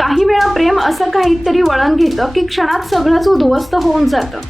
काही वेळा प्रेम असं काहीतरी वळण घेतं की क्षणात सगळंच उद्ध्वस्त होऊन जातं.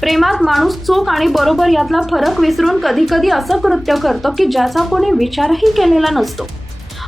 प्रेमात माणूस चूक आणि बरोबर यातला फरक विसरून कधी कधी असं कृत्य करतो की ज्याचा कोणी विचारही केलेला नसतो.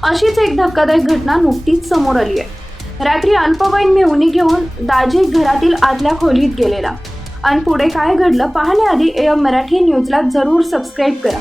अशीच एक धक्कादायक घटना नुकतीच समोर आली आहे. रात्री अल्पवयीन मेहुणी घेऊन दाजी घरातील आतल्या खोलीत गेलेला. आणि पुढे काय घडलं पाहण्याआधी एम मराठी न्यूजला जरूर सबस्क्राईब करा.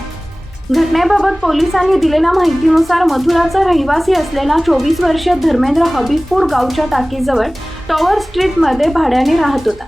घटनेबाबत पोलिसांनी दिलेल्या माहितीनुसार मथुराचा रहिवासी असलेला चोवीस वर्षीय धर्मेंद्र हबीबपूर गावच्या टाकीजवळ टॉवर स्ट्रीटमध्ये भाड्याने राहत होता.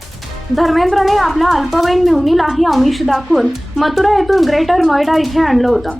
धर्मेंद्रने आपल्या अल्पवयीन मेहुनीलाही आमिष दाखवून मथुरा येथून ग्रेटर नोएडा इथे आणलं होतं.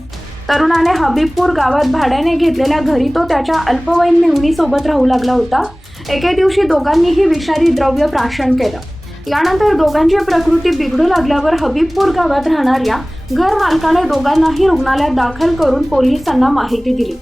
तरुणाने हबीबपूर गावात भाड्याने घेतलेल्या घरी तो त्याच्या अल्पवयीन मेहुनीसोबत राहू लागला होता. एके दिवशी दोघांनीही विषारी द्रव्य प्राशन केलं. यानंतर दोघांची प्रकृती बिघडू लागल्यावर हबीबपूर गावात राहणाऱ्या घर मालकाने दोघांनाही रुग्णालयात दाखल करून पोलिसांना माहिती दिली.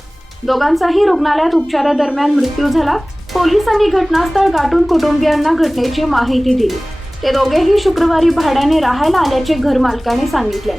दोघांचाही रुग्णालयात उपचारादरम्यान मृत्यू झाला. पोलिसांनी घटनास्थळ गाठून कुटुंबियांना घटनेची माहिती दिली. ते दोघेही शुक्रवारी भाड्याने राहायला आल्याचे घर मालकाने सांगितले.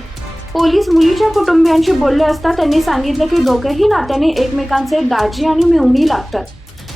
पोलीस मुलीच्या कुटुंबियांशी बोलले असता त्यांनी सांगितलं की दोघेही नात्याने एकमेकांचे दाजी आणि मेहुणी लागतात.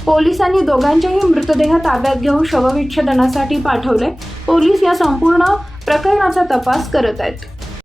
पोलिसांनी दोघांचेही मृतदेह ताब्यात घेऊन शवविच्छेदनासाठी पाठवले. पोलीस या संपूर्ण प्रकरणाचा तपास करत आहेत.